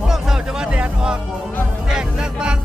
ดโมงเช้าจะมาแดดออกแดกจังบ้าง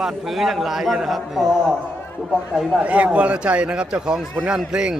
บ้านพื้นยังหลายอยู่นะครับเอกวรชัยนะครับเจ้าของผลงานเพลง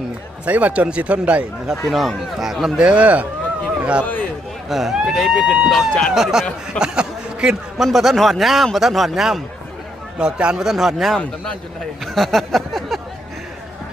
ใสวัดจนสิทนได้นะครับพี่น้องฝากน้ำเด้อนะครับ เออ ไปไหนไปขึ้นดอกจานมาดิแม่ขึ้นมันประทันหอดย่ามประทันหอดย่ามดอกจานประทันหอดย่าม ตำนานจนไทย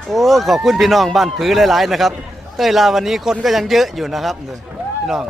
โอ้ขอบคุณพี่น้องบ้านผือหลาย ๆ นะครับ เต้ยลาวันนี้คนก็ยังเยอะอยู่นะครับนี่พี่น้อง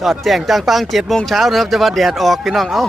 สอดแจ้งจ้างปังเจ็ดโมงเช้านะครับจะว่าแดดออกพี่น้องเอ้า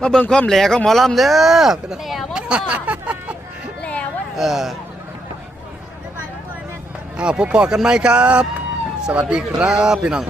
มาเบิ่งความแหล่ของหมอลำเด้อแล้วว่าพ่อแล้วว่า เอออ้าวพบพอกันไหมครับ สวัสดีครับพี่น้อง